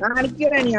കാണിക്കടാ നീ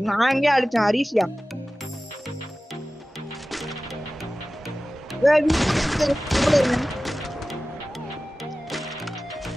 நான் எங்கே அடிச்சேன் ஹரிஷியா.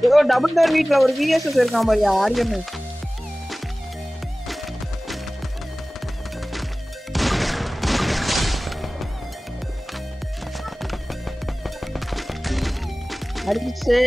ஏதோ டபுள் டோர் வீட்ல ஒரு விஎஸ்எஸ் இருக்கான் பாரியா ஆரியன் அடிச்சு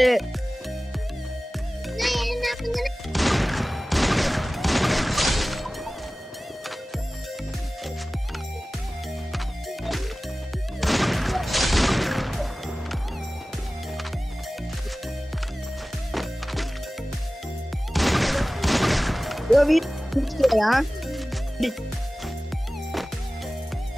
ஏதோ வீட்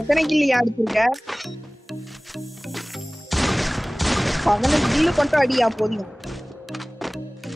எத்தனை கில்லி அடிச்சிருக்க பதினஞ்சு கில்லு மட்டும் அடியா போதும்.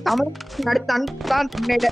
தமிழ் நடுத்தான் தான் முன்னேட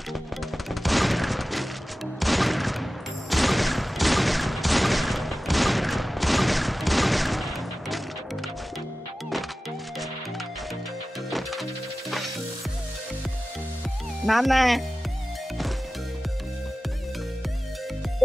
நான் தான்.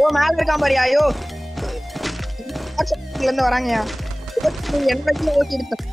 ஓ மேல இருக்கான் பாரியா ஐயோ. வாட்ஸ்அப்ல இருந்து வராங்கயா எண்பதுல ஓட்டி எடுத்தேன்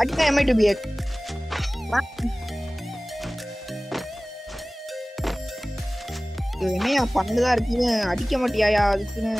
அடிக்க எம்ஐ டு பிஎட் என்னையா பண்ணுதா இருக்குன்னு? அடிக்க மாட்டியாயா அதுக்குன்னு?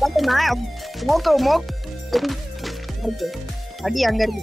பார்த்து நான் மோக்க மோக். அடி அங்க இருக்கு.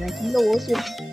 எனக்கு இந்த ஓசி இருக்கு.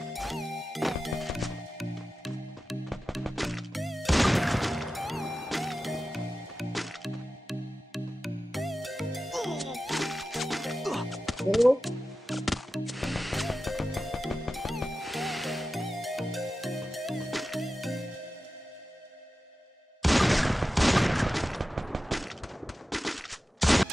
ஓ